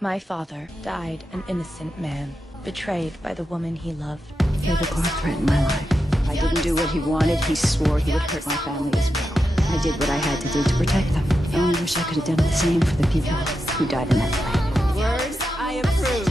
My father died an innocent man, betrayed by the woman he loved. David Clarke threatened my life. I didn't do what he wanted, he swore he would hurt my family as well. I did what I had to do to protect them. Oh, I only wish I could have done the same for the people who died in that fight. Words I approve.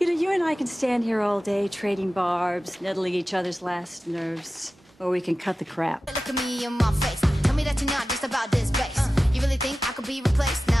You know, you and I can stand here all day trading barbs, nettling each other's last nerves. Or we can cut the crap. Look at me in my face. Tell me that you're not just about this bass. You really think I could be replaced?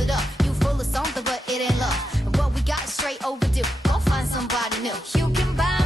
It up. You full of something, but it ain't love. And what we got straight overdue. Go find somebody new. You can buy.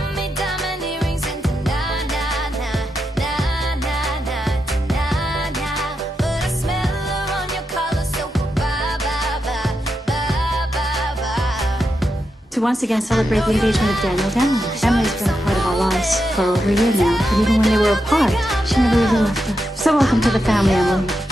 To once again celebrate the engagement of Daniel Daniels. Emily's been a part of our lives for over a year now. And even when they were apart, she never really left us. So welcome to the family, Emily.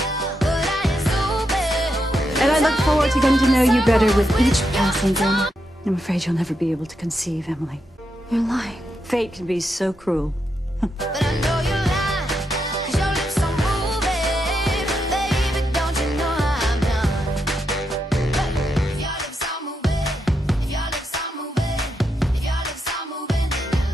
And I look forward to getting to know you better with each passing day. I'm afraid you'll never be able to conceive, Emily. You're lying. Fate can be so cruel.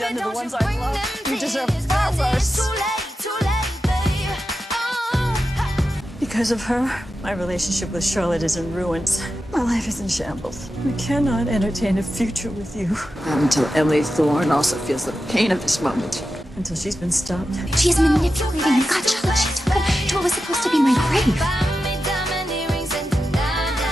done to the ones I love. You deserve tears, far 'cause it's worse. Too late, too late, babe. Oh, hey. Because of her, my relationship with Charlotte is in ruins. My life is in shambles. I cannot entertain a future with you Not until Emily Thorne also feels the pain of this moment. until she's been stopped. She is manipulating and got Charlotte. She took her to what was supposed to be my grave.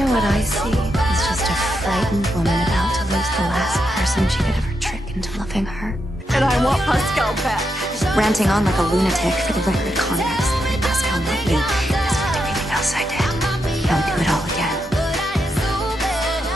Know what I see is just a frightened woman about to lose the last person she could ever trick into loving her. And I want Pascal back. Ranting on like a lunatic for the record slaughtered Pascal, not me. As for everything else I did, I'll do it all again. But I ain't so bad.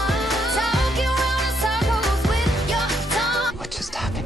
Talking round in circles with your tongue. What just happened?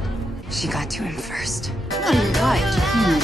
She got to him first. No, you're right. Hmm.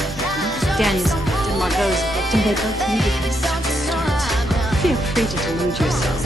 Daniel's a victim, Margaux's victim. They both needed this. Feel free to delude yourself.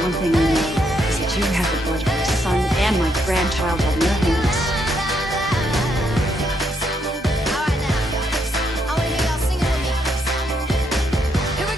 One thing I know is that you have the blood of my son and my grandchild on your hands. Alright now, I wanna hear y'all singing with me. Here we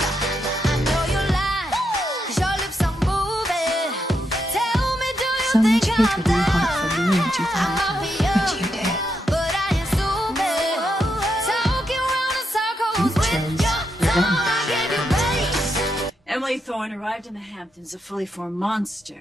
Emily Thorne arrived in the Hamptons a fully formed monster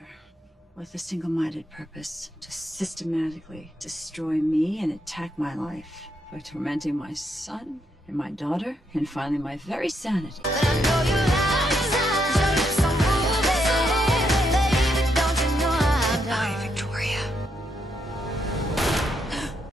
with a single-minded purpose to systematically destroy me and attack my life by tormenting my son and my daughter and finally my very sanity.